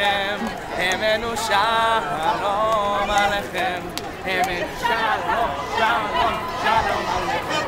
Himenu shalom alechem. Himenu shalom, shalom, shalom alechem.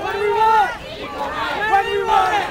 What do we want? What do we want?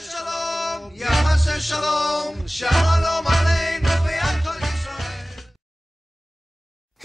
שלום, יעשה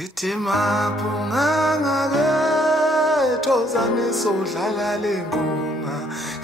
Itimaphunga ngake thozane sodlala lenkunga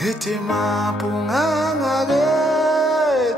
Itimaphunga ngake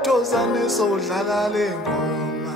thozane sodlala lenkunga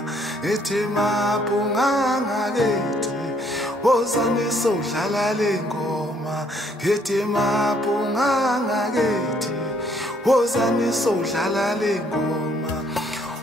Itimaphunga ngake wozane sodlala lengoma Itimaphunga ngake wozane sodlala lengoma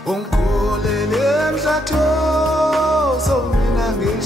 Onkolele emhlathweni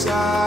mina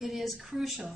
It is crucial.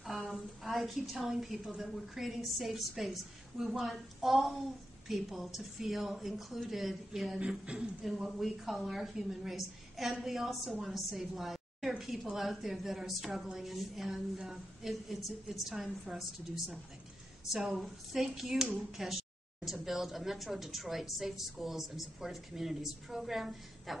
Um, I keep telling people that we're creating safe space. We want all people to feel included in, in what we call our human race. And we also want to save lives. There are people out there that are struggling, and, and uh, it, it's, it's time for us to do something. So thank you, Kesh. to build a Metro Detroit Safe Schools and Supportive Communities program that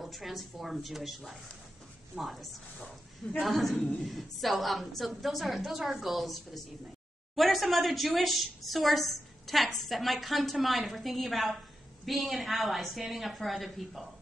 will transform Jewish life. Modest goal. Um, so, um, so those are those are our goals for this evening. What are some other Jewish source texts that might come to mind if we're thinking about being an ally, standing up for other people?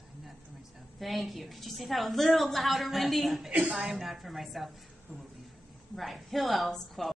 I'm not for myself. Thank you. Could you say that a little louder, Wendy? if I am not for myself, who will be for me? right. Hillel's quote.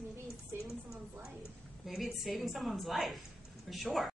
Maybe it's saving someone's life. Maybe it's saving someone's life, for sure.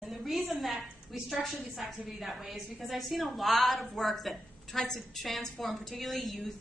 And the reason that we structure this activity that way is because I've seen a lot of work that tries to transform, particularly youth,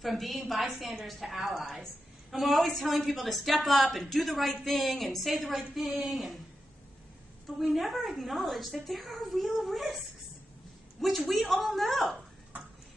from being bystanders to allies. And we're always telling people to step up and do the right thing and say the right thing, and but we never acknowledge that there are real risks, which we all know.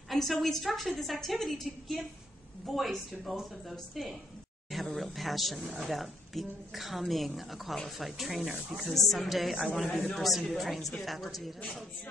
And so we structured this activity to give voice to both of those things. I have a real passion about becoming a qualified trainer because someday I want to be the person who trains the faculty at Ellis.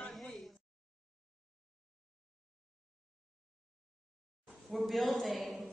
We're building,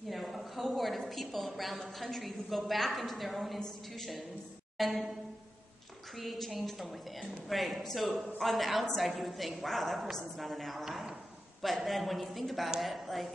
you know, a cohort of people around the country who go back into their own institutions and create change from within. Right. So on the outside, you would think, wow, that person's not an ally. But then when you think about it, like,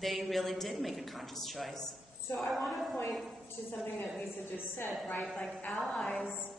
they really did make a conscious choice. So I want to point to something that Lisa just said, right? Like allies,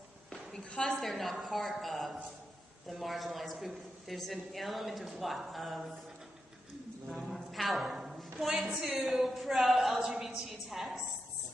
because they're not part of the marginalized group, there's an element of what? Of um, power. Point to pro LGBT texts,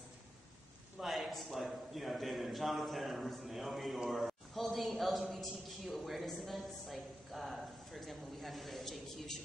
like, like you know David and Jonathan or Ruth and Naomi or Holding LGBTQ awareness events, like uh, for example, we had the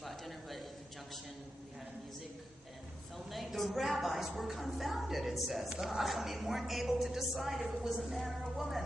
Shabbat dinner, but in conjunction we had a music and film night. The rabbis were confounded, it says. The Hachamim weren't able to decide if it was a man or a woman.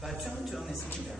But Tumtum is neither.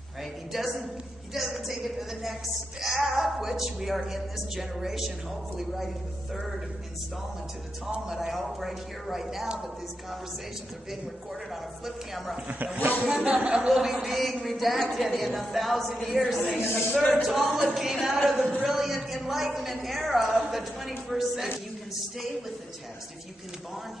Right? He doesn't he doesn't take it to the next step, which we are in this generation, hopefully writing the third installment to the Talmud. I hope right here, right now, that these conversations are being recorded on a flip camera and will be, will be being redacted in a thousand years. And the third Talmud came out of the brilliant Enlightenment era of the 21st century. If you can stay with the text, if you can bond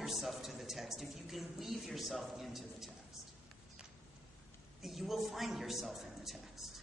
yourself to the text, if you can weave yourself into the text, you will find yourself in the text.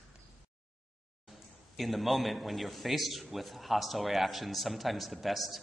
in the moment when you're faced with hostile reactions, sometimes the best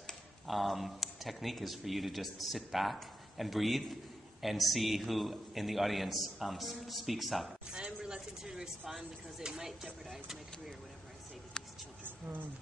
um, technique is for you to just sit back and breathe and see who in the audience um, s- speaks up. I am reluctant to respond because it might jeopardize my career, whatever I say to these children.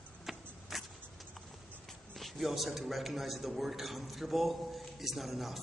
We also have to recognize that the word comfortable is not enough.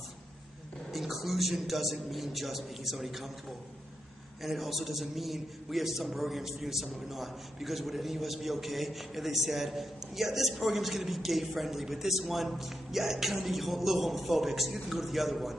Inclusion doesn't mean just making somebody comfortable. And it also doesn't mean we have some programs for you and some are not. Because would any of us be okay if they said, yeah, this program's going to be gay friendly, but this one, yeah, it kind of be a little homophobic, so you can go to the other one.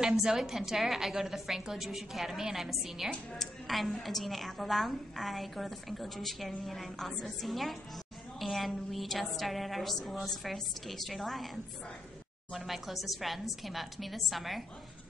I'm Zoe Pinter. I go to the Frankel Jewish Academy and I'm a senior. I'm Adina Applebaum. I go to the Frankel Jewish Academy and I'm also a senior. and we just started our school's first Gay Straight Alliance. One of my closest friends came out to me this summer,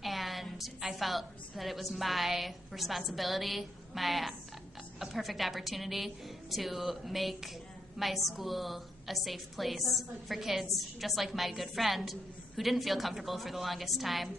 and I felt that it was my responsibility, my a perfect opportunity to make my school a safe place for kids, just like my good friend who didn't feel comfortable for the longest time.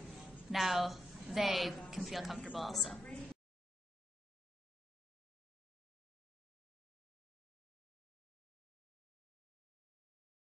Now they can feel comfortable also.